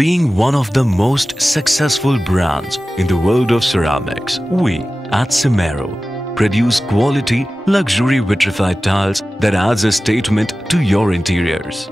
Being one of the most successful brands in the world of ceramics, we at Simero produce quality, luxury vitrified tiles that adds a statement to your interiors.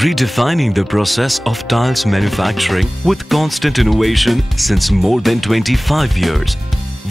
Redefining the process of tiles manufacturing with constant innovation since more than 25 years,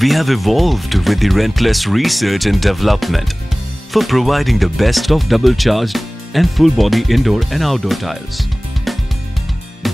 we have evolved with the relentless research and development for providing the best of double charged and full body indoor and outdoor tiles.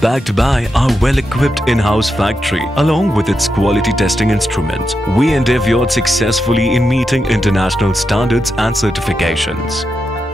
Backed by our well-equipped in-house factory along with its quality testing instruments, we endeavored successfully in meeting international standards and certifications.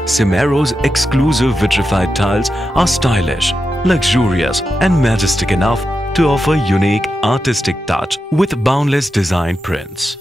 Simero's exclusive vitrified tiles are stylish, luxurious and majestic enough to offer unique artistic touch with boundless design prints.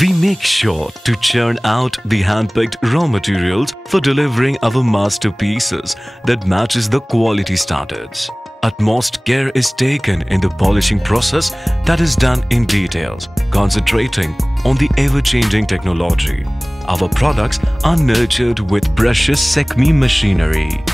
We make sure to churn out the hand-picked raw materials for delivering our masterpieces that matches the quality standards. Utmost care is taken in the polishing process that is done in details, concentrating on the ever-changing technology. Our products are nurtured with precious SACMI machinery.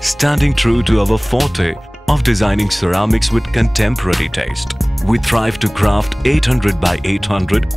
Standing true to our forte of designing ceramics with contemporary taste, we thrive to craft 800 by 800,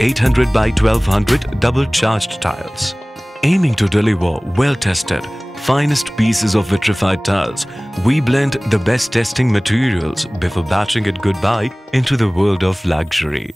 800 by 1200 double-charged tiles. Aiming to deliver well-tested, finest pieces of vitrified tiles, we blend the best testing materials before batching it goodbye into the world of luxury.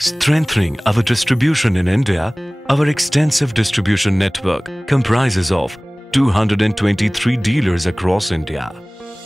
Strengthening our distribution in India, our extensive distribution network comprises of 223 dealers across India.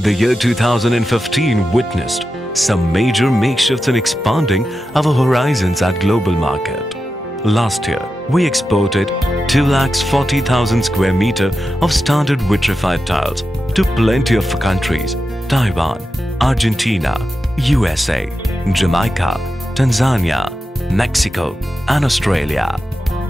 The year 2015 witnessed some major makeshifts in expanding our horizons at global market. Last year, we exported 2,40,000 square meter of standard vitrified tiles to plenty of countries Taiwan, Argentina, USA, Jamaica, Tanzania, Mexico and Australia.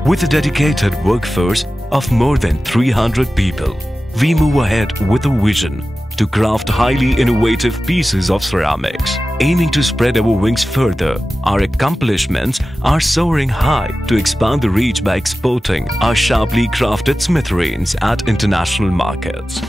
With a dedicated workforce of more than 300 people, we move ahead with a vision to craft highly innovative pieces of ceramics. Aiming to spread our wings further, our accomplishments are soaring high to expand the reach by exporting our sharply crafted smithereens at international markets.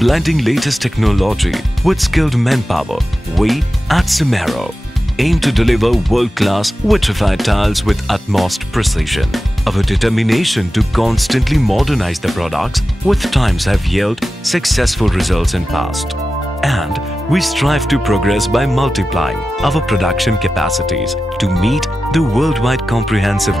Blending latest technology with skilled manpower, we at Simero aim to deliver world-class vitrified tiles with utmost precision. Our determination to constantly modernize the products with times have yielded successful results in past. And we strive to progress by multiplying our production capacities to meet the worldwide comprehensive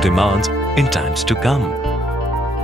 demands in times to come.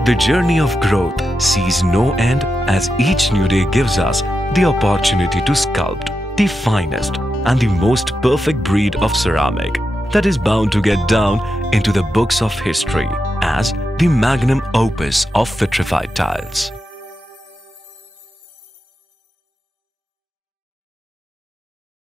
The journey of growth sees no end as each new day gives us the opportunity to sculpt the finest and the most perfect breed of ceramic that is bound to get down into the books of history as the magnum opus of vitrified tiles.